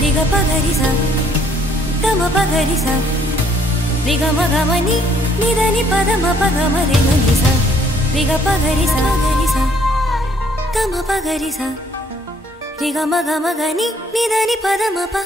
రిగ పగరి స గమ పగరి స రిగ మగమని నిదని పదమ పగమ రెగని స రిగ పగరి స పగరి స గమ పగరి స రిగ మగమగని నిదని పదమ ప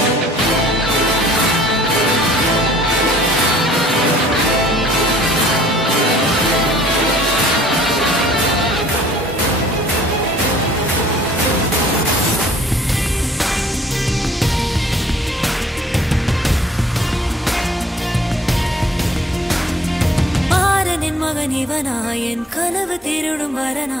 அவனா என் கனவு திருடும் வரனா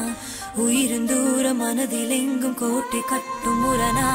உயிரும் தூரம் மனதில் எங்கும் கோட்டை கட்டும் முரணா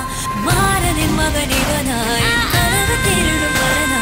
மாறனின் மகன் இவனா என் கனவு திருடும் வரனா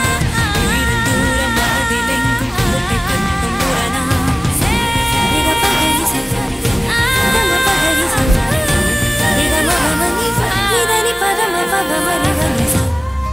உயிரும் மனதில் எங்கும் கோட்டை கட்டும் முரணா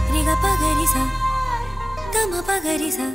ரிக கம பகரிசா